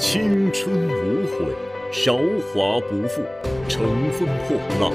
青春无悔，韶华不负，乘风破浪，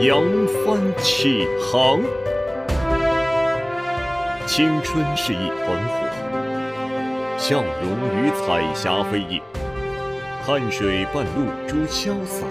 扬帆起航。青春是一团火，笑容与彩霞飞映，汗水半露诸潇洒。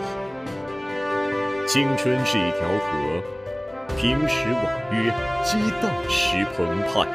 青春是一条河，平时婉约，激荡时澎湃。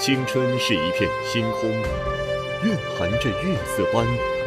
青春是一片星空，蕴含着月色般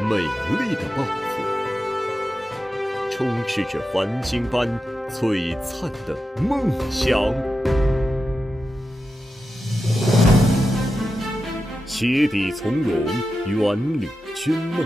美丽的抱负，充斥着繁星般璀璨的梦想。携笔从容，远旅君梦，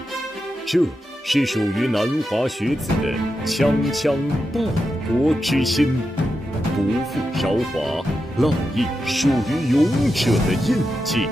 这是属于南华学子的锵锵报国之心。不负韶华，烙印属于勇者的印记。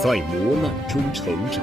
在磨难中成长，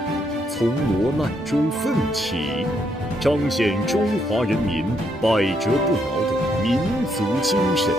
从磨难中奋起，彰显中华人民百折不挠的民族精神。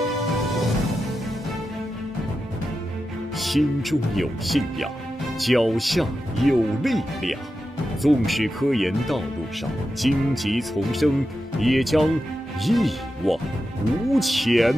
心中有信仰，脚下有力量。纵使科研道路上荆棘丛生，也将一往无前。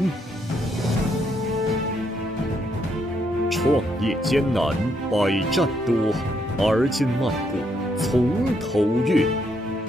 创业艰难，百战多，而今迈步从头越。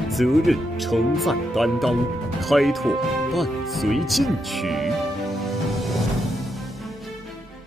责任、承载、担当，开拓伴随进取。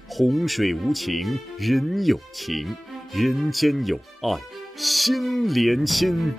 洪水无情，人有情，人间有爱。心连心，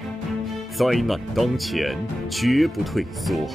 灾难当前，绝不退缩，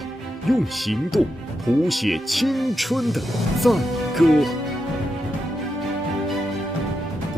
用行动谱写青春的赞歌。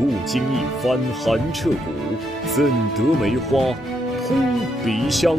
不经一番寒彻骨，怎得梅花扑鼻香？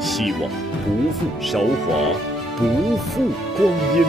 希望不负韶华，不负光阴，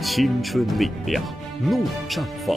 青春力量。怒绽放，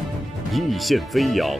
一线飞扬，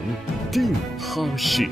定哈市，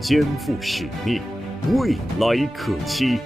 肩负使命，未来可期。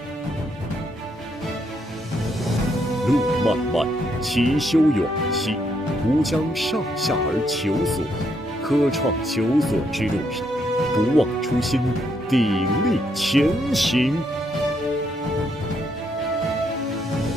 路漫漫，其修远兮，吾将上下而求索。科创求索之路上，不忘初心，砥砺前行。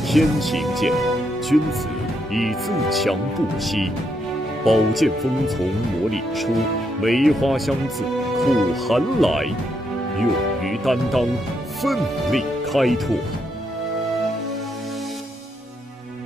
天行健，君子以自强不息。宝剑锋从磨砺出，梅花香自苦寒来。勇于担当，奋力开拓。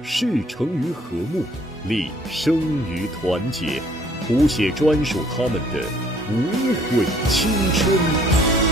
事成于和睦，立生于团结，谱写专属他们的无悔青春。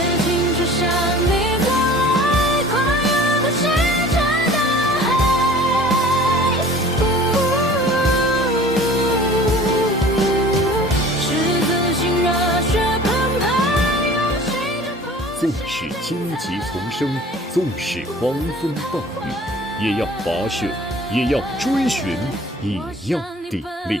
是荆棘丛生，纵使狂风暴雨，也要跋涉，也要追寻，也要砥砺。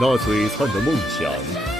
那璀璨的梦想，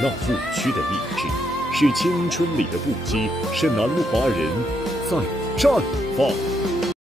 那不屈的意志，是青春里的不羁，是南华人在绽放。